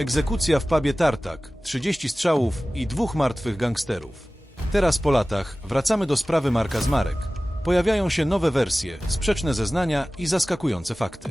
Egzekucja w pubie Tartak, 30 strzałów i dwóch martwych gangsterów. Teraz po latach wracamy do sprawy Marka Zmarek. Pojawiają się nowe wersje, sprzeczne zeznania i zaskakujące fakty.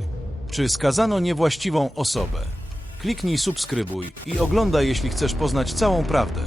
Czy skazano niewłaściwą osobę? Kliknij subskrybuj i oglądaj, jeśli chcesz poznać całą prawdę.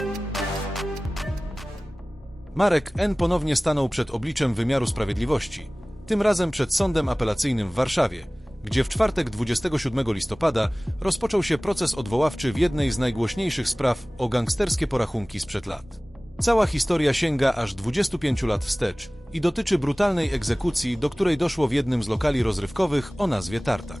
Marek N. ponownie stanął przed obliczem wymiaru sprawiedliwości, tym razem przed sądem apelacyjnym w Warszawie, gdzie w czwartek 27 listopada rozpoczął się proces odwoławczy w jednej z najgłośniejszych spraw o gangsterskie porachunki sprzed lat. Cała historia sięga aż 25 lat wstecz i dotyczy brutalnej egzekucji, do której doszło w jednym z lokali rozrywkowych o nazwie Tartak.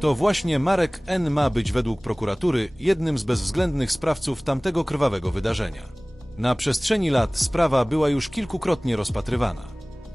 To właśnie Marek N. ma być według prokuratury jednym z bezwzględnych sprawców tamtego krwawego wydarzenia. Na przestrzeni lat sprawa była już kilkukrotnie rozpatrywana.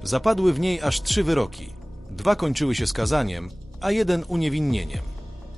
Zapadły w niej aż trzy wyroki. Dwa kończyły się skazaniem, a jeden uniewinnieniem.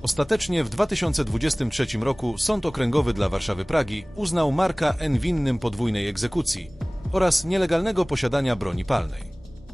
Ostatecznie w 2023 roku Sąd Okręgowy dla Warszawy Pragi uznał Marka N. winnym podwójnej egzekucji oraz nielegalnego posiadania broni palnej.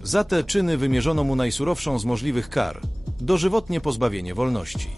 Za te czyny wymierzono mu najsurowszą z możliwych kar dożywotnie pozbawienie wolności.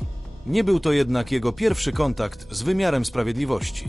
Nie był to jednak jego pierwszy kontakt z wymiarem sprawiedliwości.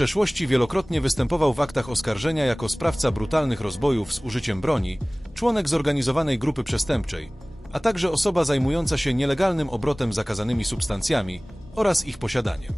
Przeszłości wielokrotnie występował w aktach oskarżenia jako sprawca brutalnych rozbojów z użyciem broni, członek zorganizowanej grupy przestępczej, a także osoba zajmująca się nielegalnym obrotem zakazanymi substancjami oraz ich posiadaniem.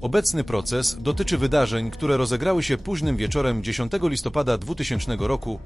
Obecny proces dotyczy wydarzeń, które rozegrały się późnym wieczorem 10 listopada 2000 roku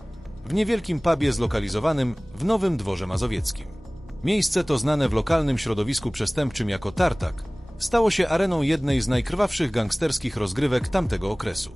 w niewielkim pubie zlokalizowanym w Nowym Dworze Mazowieckim. Miejsce to znane w lokalnym środowisku przestępczym jako Tartak, stało się areną jednej z najkrwawszych gangsterskich rozgrywek tamtego okresu.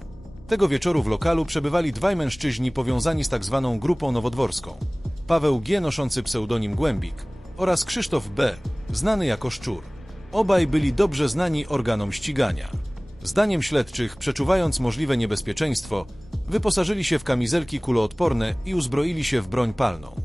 Tego wieczoru w lokalu przebywali dwaj mężczyźni powiązani z tak zwaną grupą nowodworską. Paweł G. noszący pseudonim Głębik oraz Krzysztof B., znany jako Szczur. Obaj byli dobrze znani organom ścigania. Zdaniem śledczych, przeczuwając możliwe niebezpieczeństwo, wyposażyli się w kamizelki kuloodporne i uzbroili się w broń palną.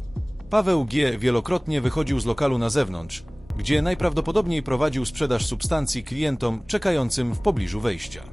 Paweł G. wielokrotnie wychodził z lokalu na zewnątrz, gdzie najprawdopodobniej prowadził sprzedaż substancji klientom czekającym w pobliżu wejścia.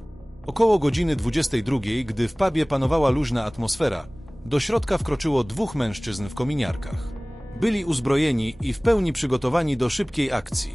Około godziny 22, gdy w pubie panowała luźna atmosfera, do środka wkroczyło dwóch mężczyzn w kominiarkach. Byli uzbrojeni i w pełni przygotowani do szybkiej akcji.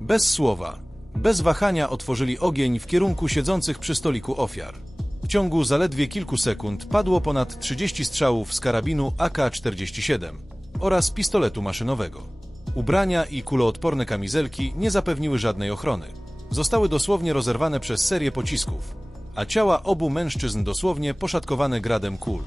Bez słowa, bez wahania otworzyli ogień w kierunku siedzących przy stoliku ofiar. W ciągu zaledwie kilku sekund padło ponad 30 strzałów z karabinu AK-47 oraz pistoletu maszynowego. Ubrania i kuloodporne kamizelki nie zapewniły żadnej ochrony. Zostały dosłownie rozerwane przez serię pocisków, a ciała obu mężczyzn dosłownie poszatkowane gradem kul.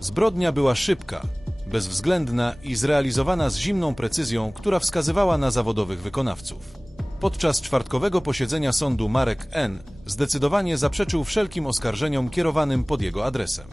Zbrodnia była szybka, bezwzględna i zrealizowana z zimną precyzją, która wskazywała na zawodowych wykonawców. Podczas czwartkowego posiedzenia sądu Marek N. zdecydowanie zaprzeczył wszelkim oskarżeniom kierowanym pod jego adresem.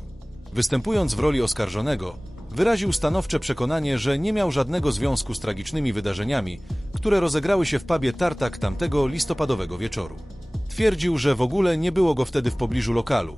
Występując w roli oskarżonego, wyraził stanowcze przekonanie, że nie miał żadnego związku z tragicznymi wydarzeniami, które rozegrały się w pubie Tartak tamtego listopadowego wieczoru. Twierdził, że w ogóle nie było go wtedy w pobliżu lokalu,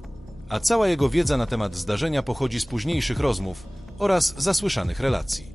a cała jego wiedza na temat zdarzenia pochodzi z późniejszych rozmów oraz zasłyszanych relacji.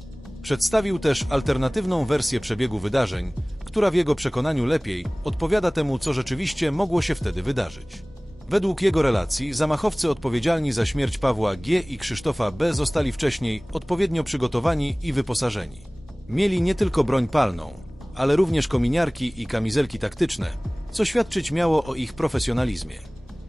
Przedstawił też alternatywną wersję przebiegu wydarzeń, która w jego przekonaniu lepiej odpowiada temu, co rzeczywiście mogło się wtedy wydarzyć. Według jego relacji zamachowcy odpowiedzialni za śmierć Pawła G. i Krzysztofa B. zostali wcześniej odpowiednio przygotowani i wyposażeni. Mieli nie tylko broń palną, ale również kominiarki i kamizelki taktyczne, co świadczyć miało o ich profesjonalizmie.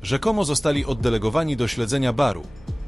Rzekomo zostali oddelegowani do śledzenia baru,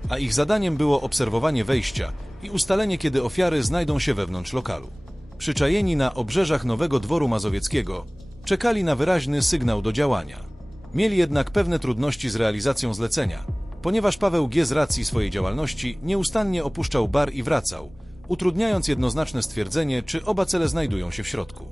a ich zadaniem było obserwowanie wejścia i ustalenie, kiedy ofiary znajdą się wewnątrz lokalu. Przyczajeni na obrzeżach Nowego Dworu Mazowieckiego, czekali na wyraźny sygnał do działania. Mieli jednak pewne trudności z realizacją zlecenia, ponieważ Paweł G. z racji swojej działalności nieustannie opuszczał bar i wracał, utrudniając jednoznaczne stwierdzenie, czy oba cele znajdują się w środku.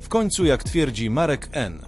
W końcu, jak twierdzi Marek N.,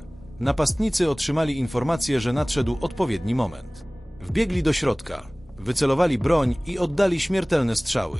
napastnicy otrzymali informację, że nadszedł odpowiedni moment. Wbiegli do środka, wycelowali broń i oddali śmiertelne strzały.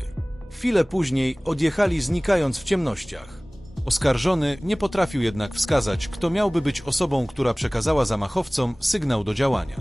Chwilę później odjechali znikając w ciemnościach. Oskarżony nie potrafił jednak wskazać, kto miałby być osobą, która przekazała zamachowcom sygnał do działania.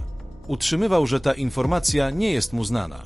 Utrzymywał, że ta informacja nie jest mu znana.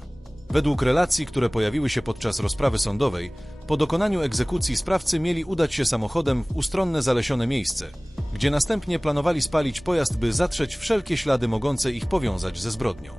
Według relacji, które pojawiły się podczas rozprawy sądowej, po dokonaniu egzekucji sprawcy mieli udać się samochodem w ustronne zalesione miejsce, gdzie następnie planowali spalić pojazd, by zatrzeć wszelkie ślady mogące ich powiązać ze zbrodnią.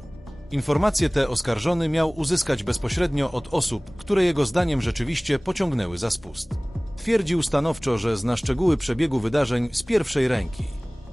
Informacje te oskarżony miał uzyskać bezpośrednio od osób, które jego zdaniem rzeczywiście pociągnęły za spust. Twierdził stanowczo, że zna szczegóły przebiegu wydarzeń z pierwszej ręki.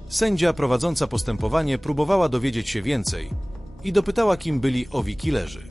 Sędzia prowadząca postępowanie próbowała dowiedzieć się więcej i dopytała, kim byli owi killerzy.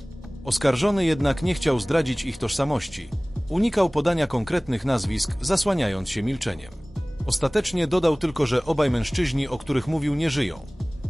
Oskarżony jednak nie chciał zdradzić ich tożsamości. Unikał podania konkretnych nazwisk, zasłaniając się milczeniem. Ostatecznie dodał tylko, że obaj mężczyźni, o których mówił, nie żyją,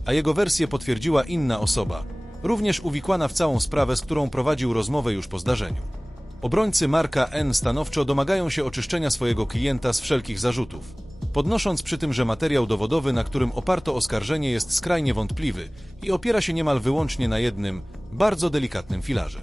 a jego wersję potwierdziła inna osoba, również uwikłana w całą sprawę, z którą prowadził rozmowę już po zdarzeniu. Obrońcy Marka N. stanowczo domagają się oczyszczenia swojego klienta z wszelkich zarzutów, podnosząc przy tym, że materiał dowodowy, na którym oparto oskarżenie, jest skrajnie wątpliwy i opiera się niemal wyłącznie na jednym, bardzo delikatnym filarze.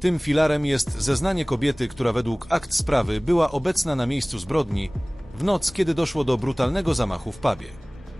Tym filarem jest zeznanie kobiety, która według akt sprawy była obecna na miejscu zbrodni w noc, kiedy doszło do brutalnego zamachu w pubie.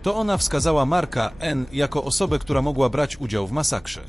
To ona wskazała Marka N. jako osobę, która mogła brać udział w masakrze.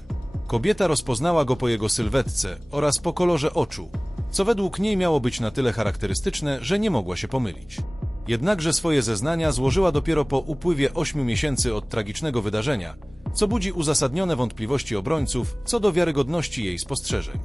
Kobieta rozpoznała go po jego sylwetce oraz po kolorze oczu, co według niej miało być na tyle charakterystyczne, że nie mogła się pomylić. Jednakże swoje zeznania złożyła dopiero po upływie 8 miesięcy od tragicznego wydarzenia, co budzi uzasadnione wątpliwości obrońców co do wiarygodności jej spostrzeżeń.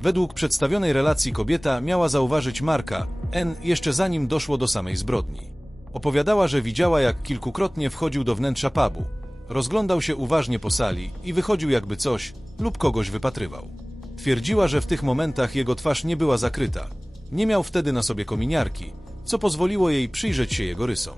Według przedstawionej relacji kobieta miała zauważyć Marka N. jeszcze zanim doszło do samej zbrodni. Opowiadała, że widziała jak kilkukrotnie wchodził do wnętrza pubu, rozglądał się uważnie po sali i wychodził jakby coś lub kogoś wypatrywał. Twierdziła, że w tych momentach jego twarz nie była zakryta. Nie miał wtedy na sobie kominiarki, co pozwoliło jej przyjrzeć się jego rysom.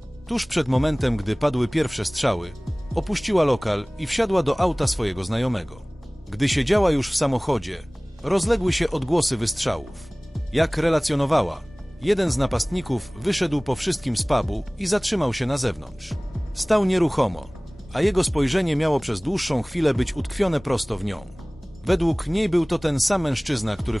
Tuż przed momentem, gdy padły pierwsze strzały, opuściła lokal i wsiadła do auta swojego znajomego. Gdy siedziała już w samochodzie, rozległy się odgłosy wystrzałów. Jak relacjonowała, jeden z napastników wyszedł po wszystkim z pubu i zatrzymał się na zewnątrz. Stał nieruchomo, a jego spojrzenie miało przez dłuższą chwilę być utkwione prosto w nią. Według niej był to ten sam mężczyzna, który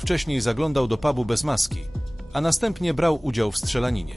wcześniej zaglądał do pubu bez maski, a następnie brał udział w strzelaninie.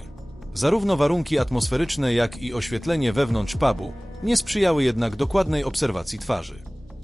Zarówno warunki atmosferyczne, jak i oświetlenie wewnątrz pubu nie sprzyjały jednak dokładnej obserwacji twarzy.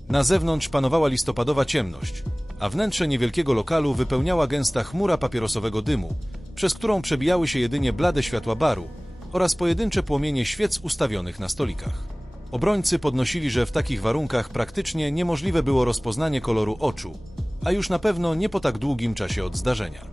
Na zewnątrz panowała listopadowa ciemność, a wnętrze niewielkiego lokalu wypełniała gęsta chmura papierosowego dymu, przez którą przebijały się jedynie blade światła baru oraz pojedyncze płomienie świec ustawionych na stolikach. Obrońcy podnosili, że w takich warunkach praktycznie niemożliwe było rozpoznanie koloru oczu, a już na pewno nie po tak długim czasie od zdarzenia.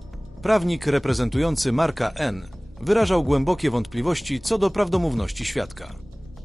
Prawnik reprezentujący Marka N. wyrażał głębokie wątpliwości co do prawdomówności świadka.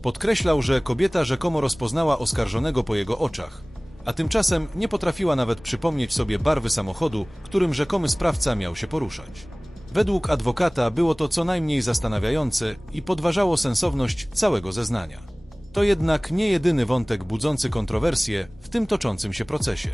Podkreślał, że kobieta rzekomo rozpoznała oskarżonego po jego oczach, a tymczasem nie potrafiła nawet przypomnieć sobie barwy samochodu, którym rzekomy sprawca miał się poruszać. Według adwokata było to co najmniej zastanawiające i podważało sensowność całego zeznania. To jednak nie jedyny wątek budzący kontrowersje w tym toczącym się procesie.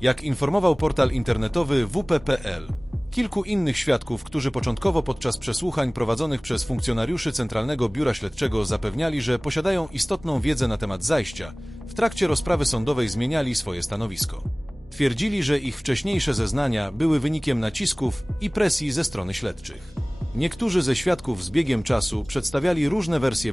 Jak informował portal internetowy WP.pl, kilku innych świadków, którzy początkowo podczas przesłuchań prowadzonych przez funkcjonariuszy Centralnego Biura Śledczego zapewniali, że posiadają istotną wiedzę na temat zajścia, w trakcie rozprawy sądowej zmieniali swoje stanowisko. Twierdzili, że ich wcześniejsze zeznania były wynikiem nacisków i presji ze strony śledczych. Niektórzy ze świadków z biegiem czasu przedstawiali różne wersje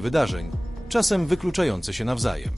wydarzeń, czasem wykluczające się nawzajem.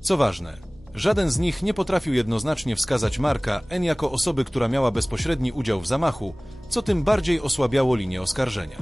Co ważne, żaden z nich nie potrafił jednoznacznie wskazać Marka N jako osoby, która miała bezpośredni udział w zamachu, co tym bardziej osłabiało linię oskarżenia.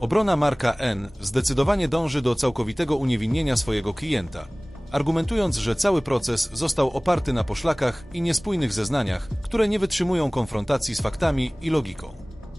Obrona Marka N zdecydowanie dąży do całkowitego uniewinnienia swojego klienta, argumentując, że cały proces został oparty na poszlakach i niespójnych zeznaniach, które nie wytrzymują konfrontacji z faktami i logiką.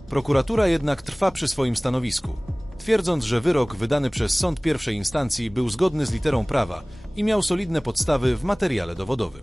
Prokuratura jednak trwa przy swoim stanowisku, twierdząc, że wyrok wydany przez sąd pierwszej instancji był zgodny z literą prawa i miał solidne podstawy w materiale dowodowym.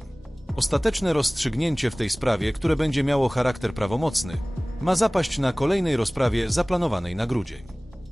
Ostateczne rozstrzygnięcie w tej sprawie, które będzie miało charakter prawomocny, ma zapaść na kolejnej rozprawie zaplanowanej na grudzień.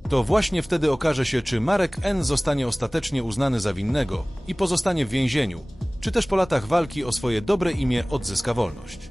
To właśnie wtedy okaże się, czy Marek N. zostanie ostatecznie uznany za winnego i pozostanie w więzieniu, czy też po latach walki o swoje dobre imię odzyska wolność.